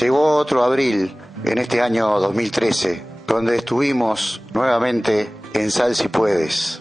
Llegó otro abril en este año 2013, donde estuvimos nuevamente en Sal si puedes.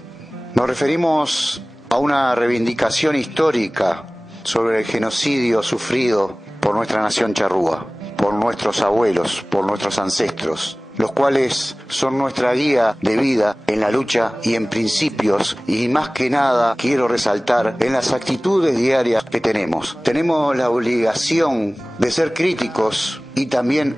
Nos referimos a una reivindicación histórica sobre el genocidio sufrido por nuestra nación charrúa, por nuestros abuelos, por nuestros ancestros, los cuales son nuestra guía de vida en la lucha y en principios y más que nada quiero resaltar en las actitudes diarias que tenemos. Tenemos la obligación de ser críticos y también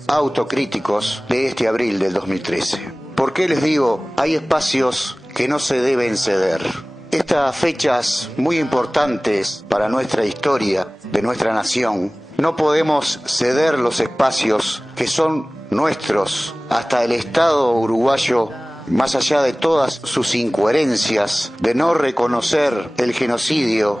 autocríticos de este abril del 2013. ¿Por qué les digo? Hay espacios que no se deben ceder. Estas fechas muy importantes para nuestra historia, de nuestra nación, no podemos ceder los espacios que son nuestros, hasta el Estado uruguayo, más allá de todas sus incoherencias, de no reconocer el genocidio,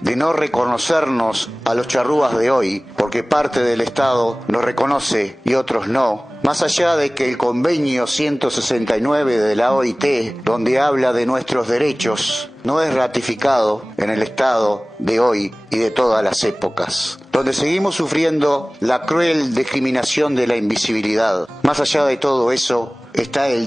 de no reconocernos a los charrúas de hoy, porque parte del Estado nos reconoce y otros no, más allá de que el convenio 169 de la OIT, donde habla de nuestros derechos, no es ratificado en el Estado de hoy y de todas las épocas, donde seguimos sufriendo la cruel discriminación de la invisibilidad. Más allá de todo eso, está el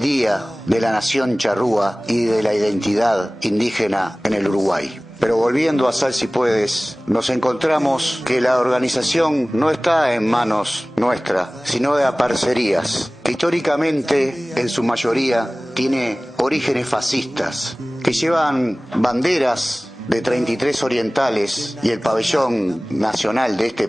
Día de la Nación Charrúa y de la Identidad Indígena en el Uruguay. Pero volviendo a Sal si puedes, nos encontramos que la organización no está en manos nuestra, sino de aparcerías, que históricamente, en su mayoría, tiene orígenes fascistas, que llevan banderas de 33 orientales y el pabellón nacional de este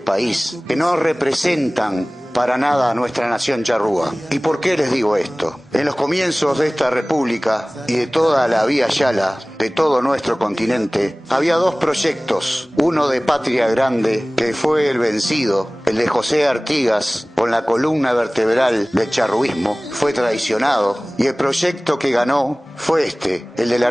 país, que no representan para nada a nuestra nación charrúa. ¿Y por qué les digo esto? En los comienzos de esta república y de toda la vía Yala, de todo nuestro continente, había dos proyectos, uno de Patria Grande, que fue el vencido, el de José Artigas, con la columna vertebral del charruismo, fue traicionado, y el proyecto que ganó fue este, el de la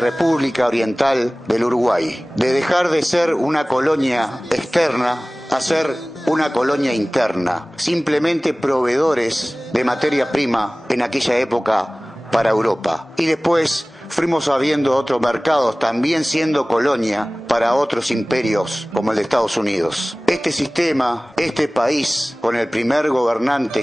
República Oriental del Uruguay, de dejar de ser una colonia externa a ser una colonia interna, simplemente proveedores de materia prima en aquella época para Europa. Y después fuimos abriendo otros mercados, también siendo colonia para otros imperios como el de Estados Unidos. Este sistema, este país, con el primer gobernante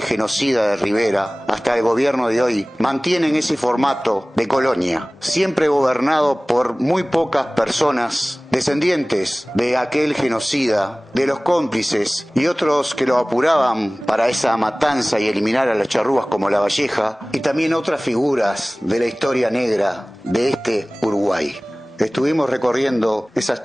genocida de Rivera hasta el gobierno de hoy, mantienen ese formato de colonia, siempre gobernado por muy pocas personas descendientes de aquel genocida, de los cómplices y otros que lo apuraban para esa matanza y eliminar a las charrúas como la Valleja, y también otras figuras de la historia negra de este Uruguay. Estuvimos recorriendo esas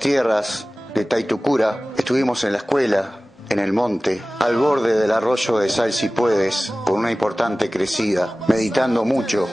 tierras de Taitucura, estuvimos en la escuela, en el monte, al borde del arroyo de Sal si puedes, con una importante crecida, meditando mucho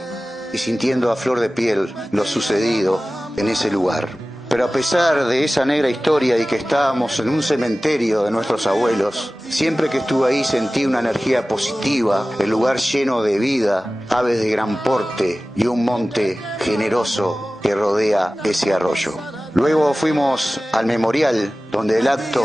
y sintiendo a flor de piel lo sucedido en ese lugar. Pero a pesar de esa negra historia y que estábamos en un cementerio de nuestros abuelos, siempre que estuve ahí sentí una energía positiva, el lugar lleno de vida, aves de gran porte y un monte generoso que rodea ese arroyo. Luego fuimos al memorial, donde el acto,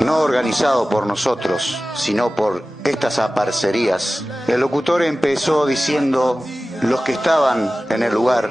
no organizado por nosotros, sino por estas aparcerías, el locutor empezó diciendo los que estaban en el lugar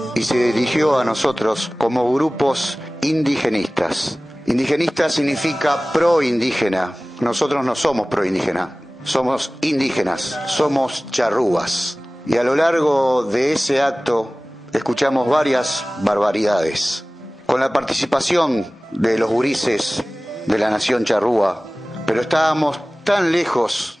y se dirigió a nosotros como grupos indigenistas. Indigenista significa pro indígena. Nosotros no somos pro indígena, somos indígenas, somos charrúas. Y a lo largo de ese acto escuchamos varias barbaridades. Con la participación de los gurises de la nación charrúa, pero estábamos tan lejos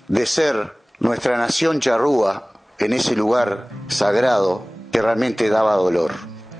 de ser nuestra nación charrúa en ese lugar sagrado que realmente daba dolor.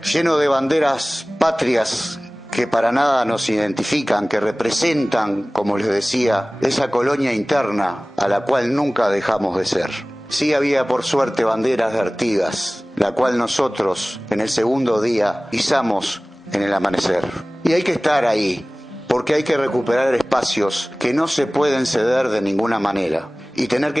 Lleno de banderas patrias que para nada nos identifican, que representan, como les decía, esa colonia interna a la cual nunca dejamos de ser. Sí había por suerte banderas de Artigas, la cual nosotros en el segundo día izamos en el amanecer. Y hay que estar ahí, porque hay que recuperar espacios que no se pueden ceder de ninguna manera y tener que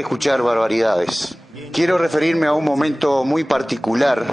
escuchar barbaridades. Quiero referirme a un momento muy particular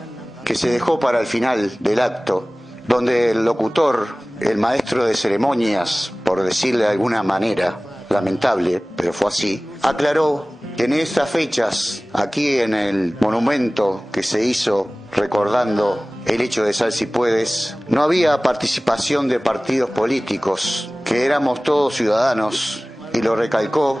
que se dejó para el final del acto, donde el locutor, el maestro de ceremonias, por decirle de alguna manera, lamentable, pero fue así, aclaró en estas fechas, aquí en el monumento que se hizo recordando el hecho de Sal si puedes, no había participación de partidos políticos, que éramos todos ciudadanos, y lo recalcó,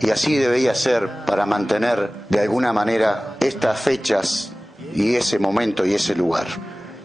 y así debía ser para mantener de alguna manera estas fechas y ese momento y ese lugar.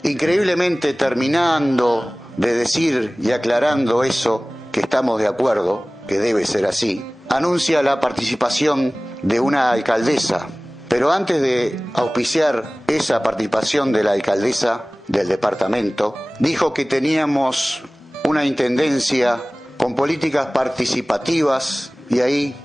Increíblemente terminando de decir y aclarando eso, que estamos de acuerdo, que debe ser así, anuncia la participación de una alcaldesa. Pero antes de auspiciar esa participación de la alcaldesa del departamento, dijo que teníamos una intendencia con políticas participativas y ahí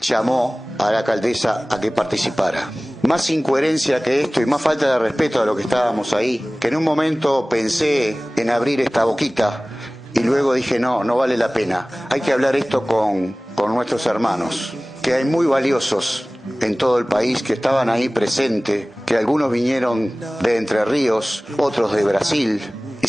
llamó a la alcaldesa a que participara. Más incoherencia que esto y más falta de respeto a lo que estábamos ahí, que en un momento pensé en abrir esta boquita y luego dije, no, no vale la pena. Hay que hablar esto con, con nuestros hermanos, que hay muy valiosos en todo el país que estaban ahí presentes, que algunos vinieron de Entre Ríos, otros de Brasil, y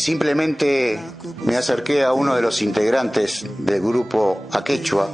simplemente me acerqué a uno de los integrantes del grupo Aquechua,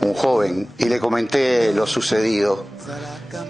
un joven, y le comenté lo sucedido,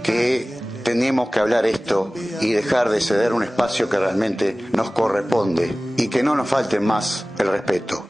que teníamos que hablar esto y dejar de ceder un espacio que realmente nos corresponde y que no nos falte más el respeto.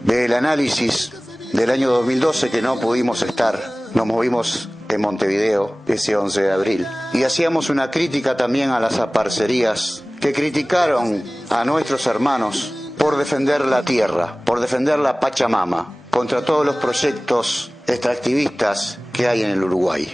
Del análisis del año 2012 que no pudimos estar, nos movimos en Montevideo ese 11 de abril y hacíamos una crítica también a las aparcerías que criticaron a nuestros hermanos por defender la tierra, por defender la Pachamama, contra todos los proyectos extractivistas que hay en el Uruguay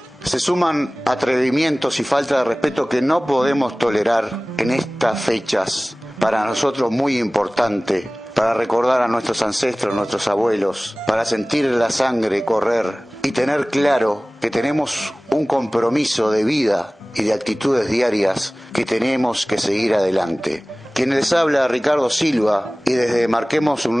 se suman atrevimientos y falta de respeto que no podemos tolerar en estas fechas, para nosotros muy importante, para recordar a nuestros ancestros, nuestros abuelos, para sentir la sangre correr y tener claro que tenemos un compromiso de vida y de actitudes diarias que tenemos que seguir adelante. Quien les habla, Ricardo Silva, y desde Marquemos un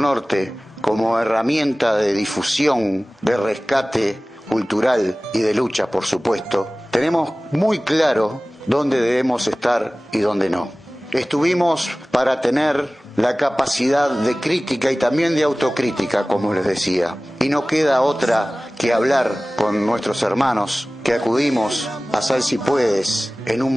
Norte, como herramienta de difusión, de rescate cultural y de lucha, por supuesto, tenemos muy claro dónde debemos estar y dónde no. Estuvimos para tener la capacidad de crítica y también de autocrítica, como les decía. Y no queda otra que hablar con nuestros hermanos que acudimos a Sal si puedes en un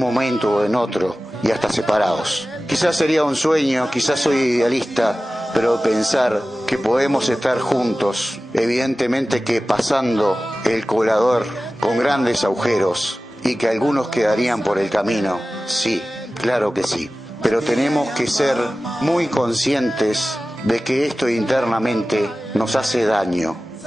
momento o en otro y hasta separados. Quizás sería un sueño, quizás soy idealista, pero pensar que podemos estar juntos, evidentemente que pasando el colador con grandes agujeros y que algunos quedarían por el camino, sí, claro que sí, pero tenemos que ser muy conscientes de que esto internamente nos hace daño,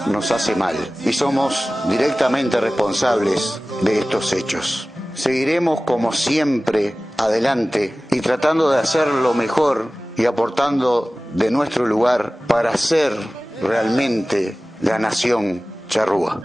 nos hace mal y somos directamente responsables de estos hechos. Seguiremos como siempre adelante y tratando de hacer lo mejor y aportando de nuestro lugar para ser realmente la nación charrúa.